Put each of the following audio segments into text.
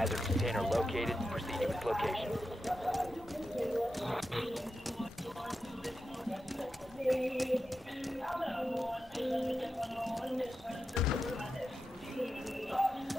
biohazard container located. Proceed to its location.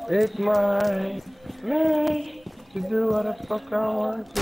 It's my man to do what the fuck I want to.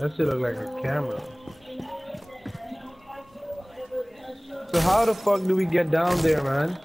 That shit look like a camera. So how the fuck do we get down there, man?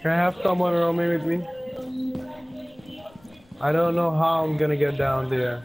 Can I have someone around me with me? I don't know how I'm gonna get down there.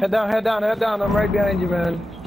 Head down, head down, head down. I'm right behind you, man.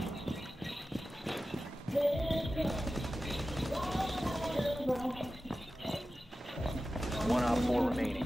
One op four remaining.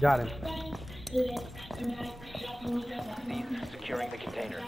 Got him. Cease securing the container.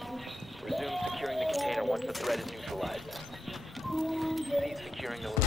Resume securing the container once the threat is neutralized. Cease securing the room.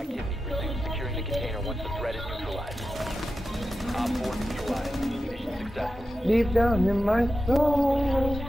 Activity. Resume securing the container once the threat is neutralized. Op 4 neutralized. Mission successful. Deep down in my soul,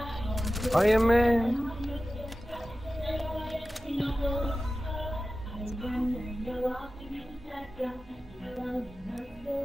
I am man.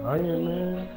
I am man.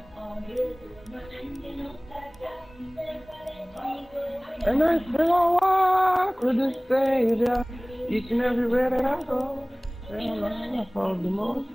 And I still walk with the Savior each and everywhere that I go. And I follow the most.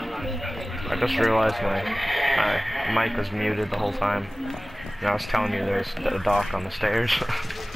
I just realized my, my mic was muted the whole time. And I was telling you there's a dock on the stairs.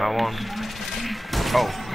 Got one. Oh,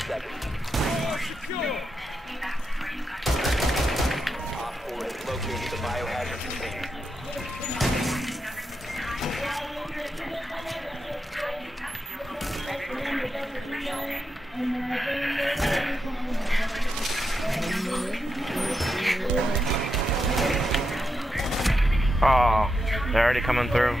they're already coming through.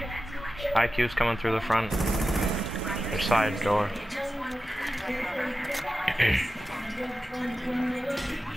IQ's coming through the front. Their side door.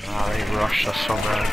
oh, they rushed us so bad.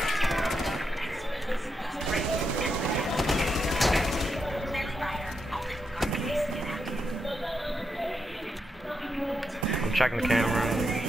I'm checking the camera.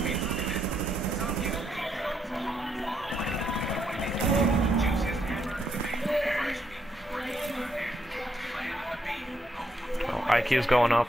IQ's going up.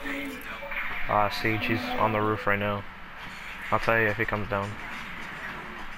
Ah, Siege, he's on the roof right now. I'll tell you if he comes down.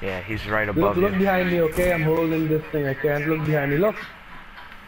Yeah, he's right Look, above look you. behind me, okay? I'm holding this thing. I can't look behind me. Look.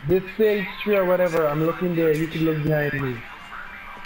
This stage tree or whatever, I'm looking there. You can look behind me.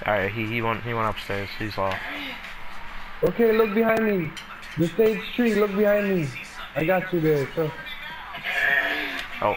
Alright, he, he went he went upstairs. He's off. Okay, look behind me. The stage tree, look behind me. I got you there, so. Oh,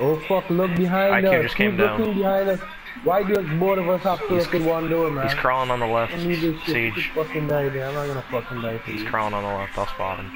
Oh fuck, look behind IQ us. just came Who's down. behind us? Why do both of us have to look at one door, man? he's crawling on the left. I need this shit. You Siege. fucking die. I'm not gonna fucking die for He's you. crawling on the left. I'll spot him.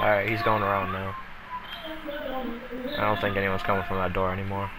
Alright, he's going around now. I don't think anyone's coming from that door anymore.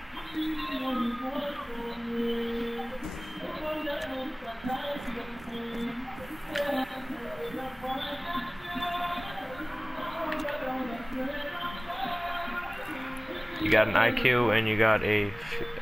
You got an IQ and you got a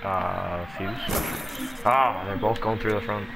uh, fuse. Ah, they're both going through the front.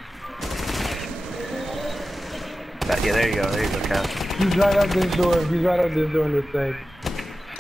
That, yeah, there you go. There you go, Cass. He's right out this door. He's right out this door on this side.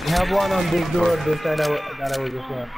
We have one on this door, this side that I, that I was just on.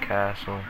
Castle.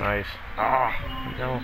Nice. Ah, no.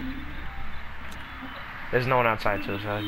There's no one outside to the side.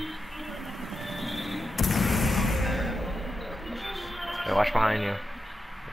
Hey, watch behind you.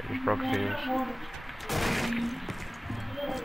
They just broke fuse.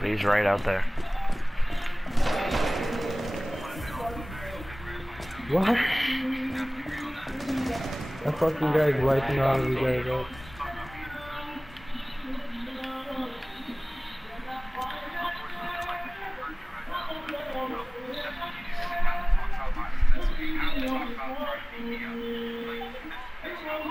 But he's right out there. What? That fucking guy's wiping all of you guys out.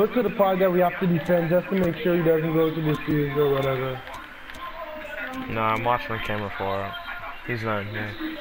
Go to the part that we have to defend just to make sure he doesn't go to the fuse or whatever. No, I'm watching the camera for him. He's not in here.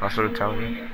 That's what it tells me.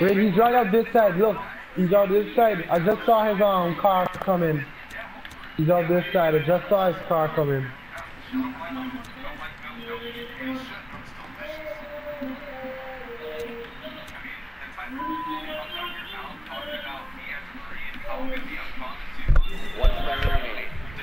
Wait, he's right out this side. Look, he's out this side. I just saw his um car coming. He's out this side. I just saw his car coming.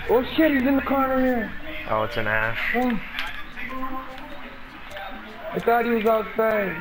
Oh shit, he's in the corner here. Oh, it's an Ash. Oh. I thought he was outside.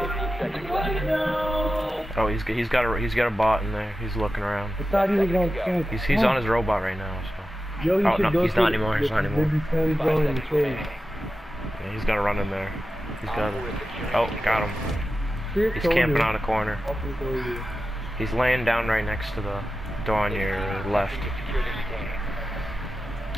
Fifteen seconds left. Oh, he's he's got a he's got a bot in there. He's looking around. I thought he was outside. He's he's on his robot right now. So you Oh, no, he's not anymore, he's not anymore. He's got to run in there. He's got Op four is to. Oh, got him. He's camping on a corner. Fucking told you. He's laying down right next to the door on your left. To secure the container.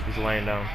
He's laying down.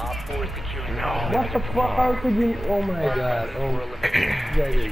Op four is No. What the fuck? How could you? Oh my god. Oh, you guys are,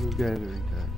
you guys are retarded.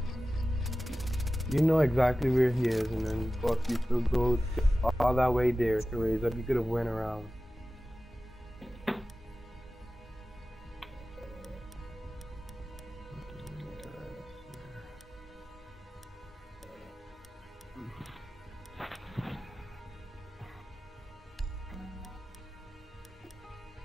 You know exactly where he is, and then fuck you still go all that way there to raise up. You could have went around.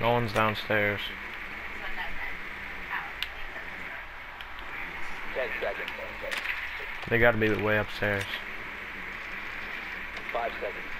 No, no one's downstairs. what that meant. How? Ten seconds. They gotta be way upstairs. Five seconds.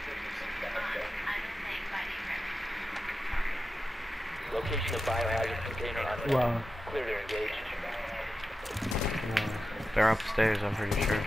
Location of biohazard container unknown. Wow. Clear to engage. They're upstairs, I'm pretty sure.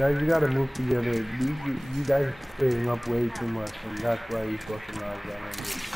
Guys, you gotta move together. You, you, you guys are splitting up way too much, and that's why you socialize that language.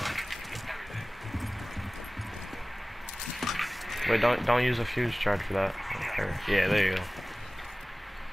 Wait, don't don't use a fuse charge for that. Or- yeah, there you go.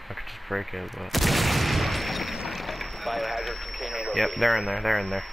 I could just break it, but Biohazard container located. yep, they're in there. They're in there.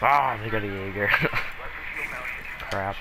Ah, they got a Jaeger. Crap.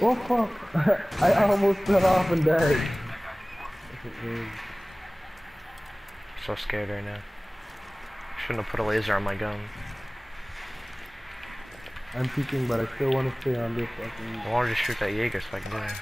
Oh fuck! I almost fell off and died. Mm-hmm. So scared right now. Shouldn't have put a laser on my gun. I'm peeking, but I still want to stay on this fucking. I wanted to shoot that Jaeger so I can do it.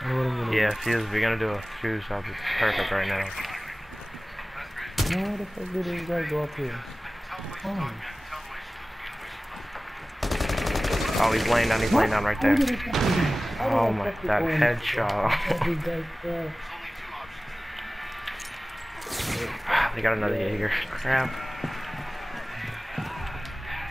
I know what I'm gonna Yeah, fuse. We're gonna do a fuse. I'll be perfect right now. No, why the fuck did these guys go up here? Oh. Oh, he's laying down. He's laying down right there. Oh my, that headshot. They got another Jaeger. Crap.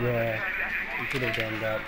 Yeah, you should have done that.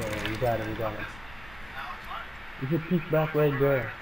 So we got him, we got him. You should peek back right there.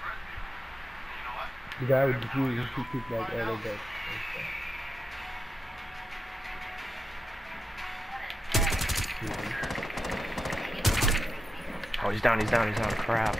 The guy with the fuse, you should peek back right like that. Oh, he's down. He's down. He's down. Crap.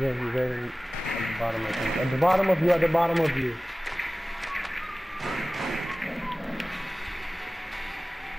Yeah, he's right in, at the bottom, I think. At the bottom of you, at the bottom of you.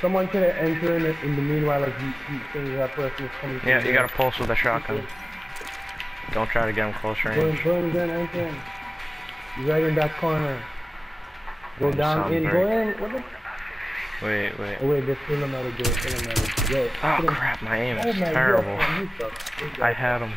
Someone should enter in, in the meanwhile as you, you think that person is coming Yeah, you gotta pulse with a shotgun. Don't try to get him close range. in, go in, go in, enter in. He's right in that corner. Go You down in, go in. What the? Wait, wait. Oh wait, there's still another door, still another. Yeah. Oh crap, my aim Oh is my terrible. God, you. You. I had him.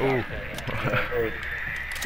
Ooh.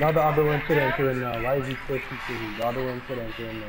Now the other one should enter in now. Why is he still peeking? The other one should enter in now.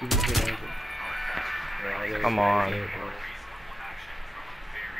He just should enter. Yeah, there Come on.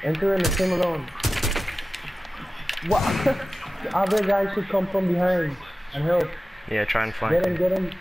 Enter in the same alone. What? the other guy should come from behind and help. Yeah, try and flank Get him, him. get him.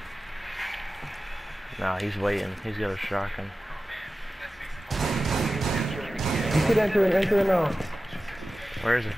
Nah, he's waiting. He's got a shotgun. You should enter in, enter in now. Where is he?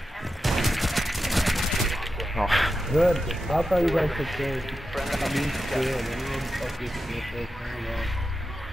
Oh, Good. That's how you guys should play. At least play and then you fuck this shit first, I don't know.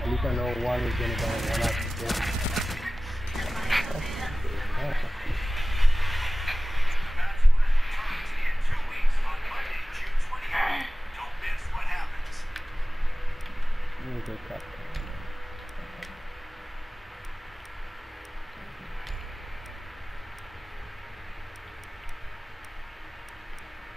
At least I know one is gonna die and one has to play. Let cut.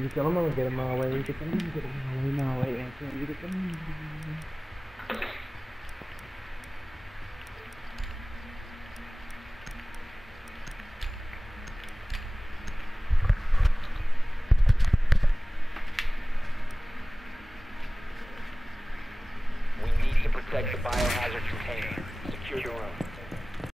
You gonna get him my way. You gonna get him my way, my way. Anthony. You get him. We